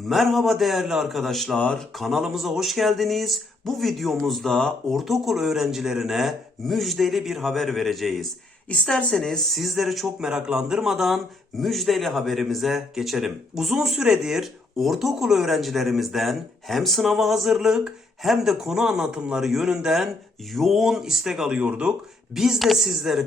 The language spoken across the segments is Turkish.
Merhaba değerli arkadaşlar, kanalımıza hoş geldiniz. Bu videomuzda ortaokul öğrencilerine müjdeli bir haber vereceğiz. İsterseniz sizleri çok meraklandırmadan müjdeli haberimize geçelim. Uzun süredir ortaokul öğrencilerimizden hem sınava hazırlık hem de konu anlatımları yönünden yoğun istek alıyorduk. Biz de sizleri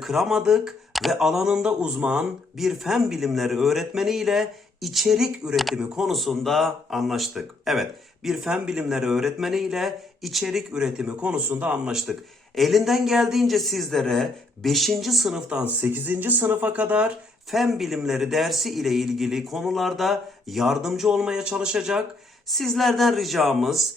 kıramadık ve alanında uzman bir fen bilimleri öğretmeni ile içerik üretimi konusunda anlaştık. Evet, bir fen bilimleri öğretmeni ile içerik üretimi konusunda anlaştık. Elinden geldiğince sizlere 5. sınıftan 8. sınıfa kadar fen bilimleri dersi ile ilgili konularda yardımcı olmaya çalışacak. Sizlerden ricamız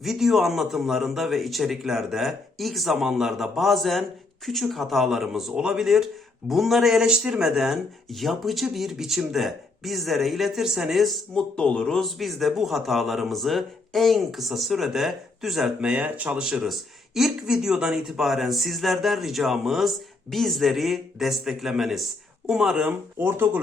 video anlatımlarında ve içeriklerde ilk zamanlarda bazen küçük hatalarımız olabilir. Bunları eleştirmeden yapıcı bir biçimde bizlere iletirseniz mutlu oluruz. Biz de bu hatalarımızı en kısa sürede düzeltmeye çalışırız. İlk videodan itibaren sizlerden ricamız bizleri desteklemeniz. Umarım ortaokul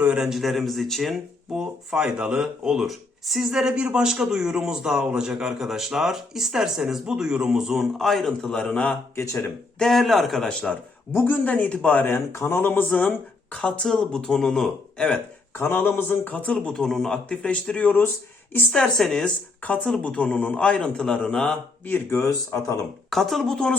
öğrencilerimiz için bu faydalı olur. Sizlere bir başka duyurumuz daha olacak arkadaşlar. İsterseniz bu duyurumuzun ayrıntılarına geçelim. Değerli arkadaşlar, bugünden itibaren kanalımızın katıl butonunu, evet kanalımızın katıl butonunu aktifleştiriyoruz. İsterseniz katıl butonunun ayrıntılarına bir göz atalım. Katıl butonu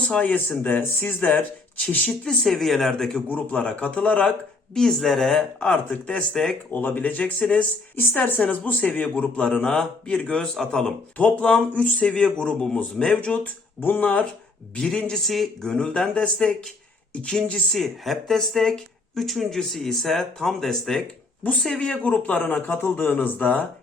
sayesinde sizler çeşitli seviyelerdeki gruplara katılarak bizlere artık destek olabileceksiniz. İsterseniz bu seviye gruplarına bir göz atalım. Toplam 3 seviye grubumuz mevcut. Bunlar birincisi gönülden destek, ikincisi hep destek, üçüncüsü ise tam destek. Bu seviye gruplarına katıldığınızda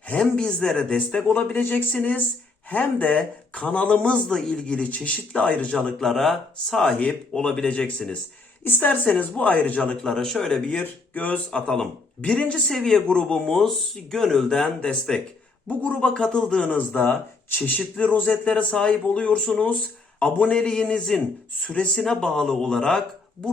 hem bizlere destek olabileceksiniz hem de kanalımızla ilgili çeşitli ayrıcalıklara sahip olabileceksiniz. İsterseniz bu ayrıcalıklara şöyle bir göz atalım. Birinci seviye grubumuz gönülden destek. Bu gruba katıldığınızda çeşitli rozetlere sahip oluyorsunuz. Aboneliğinizin süresine bağlı olarak bu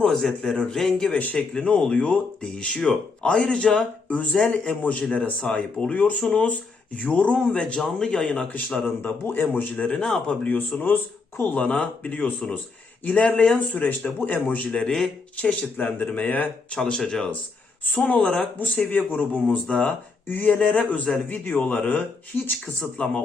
rozetlerin rengi ve şekli ne oluyor? Değişiyor. Ayrıca özel emojilere sahip oluyorsunuz. Yorum ve canlı yayın akışlarında bu emojileri ne yapabiliyorsunuz? Kullanabiliyorsunuz. İlerleyen süreçte bu emojileri çeşitlendirmeye çalışacağız. Son olarak bu seviye grubumuzda üyelere özel videoları hiç kısıtlama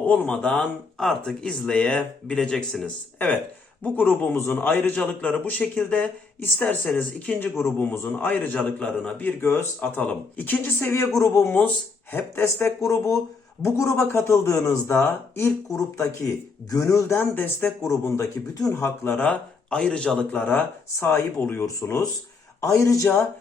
olmadan artık izleyebileceksiniz. Evet, bu grubumuzun ayrıcalıkları bu şekilde. İsterseniz ikinci grubumuzun ayrıcalıklarına bir göz atalım. İkinci seviye grubumuz hep destek grubu. Bu gruba katıldığınızda ilk gruptaki gönülden destek grubundaki bütün haklara, ayrıcalıklara sahip oluyorsunuz. Ayrıca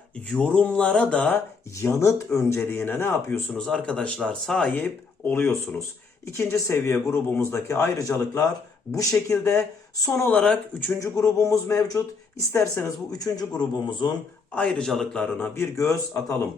yorumlara da yanıt önceliğine ne yapıyorsunuz arkadaşlar? Sahip oluyorsunuz. İkinci seviye grubumuzdaki ayrıcalıklar bu şekilde. Son olarak üçüncü grubumuz mevcut. İsterseniz bu üçüncü grubumuzun ayrıcalıklarına bir göz atalım.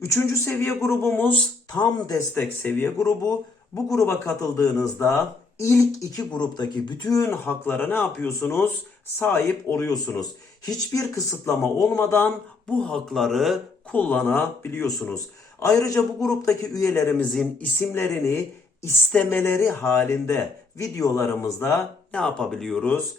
Üçüncü seviye grubumuz tam destek seviye grubu. Bu gruba katıldığınızda ilk iki gruptaki bütün haklara ne yapıyorsunuz? Sahip oluyorsunuz. Hiçbir kısıtlama olmadan bu hakları kullanabiliyorsunuz. Ayrıca bu gruptaki üyelerimizin isimlerini istemeleri halinde videolarımızda ne yapabiliyoruz?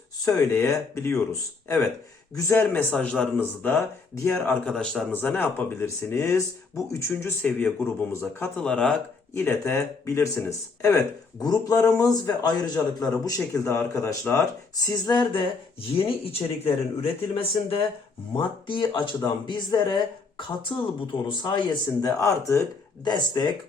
Söyleyebiliyoruz. Evet, güzel mesajlarınızı da diğer arkadaşlarınıza ne yapabilirsiniz? Bu üçüncü seviye grubumuza katılarak iletebilirsiniz. Evet, gruplarımız ve ayrıcalıkları bu şekilde arkadaşlar. Sizler de yeni içeriklerin üretilmesinde maddi açıdan bizlere katıl butonu sayesinde artık destek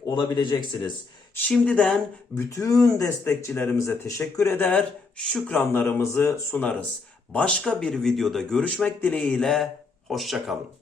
olabileceksiniz. Şimdiden bütün destekçilerimize teşekkür eder, şükranlarımızı sunarız. Başka bir videoda görüşmek dileğiyle, hoşçakalın.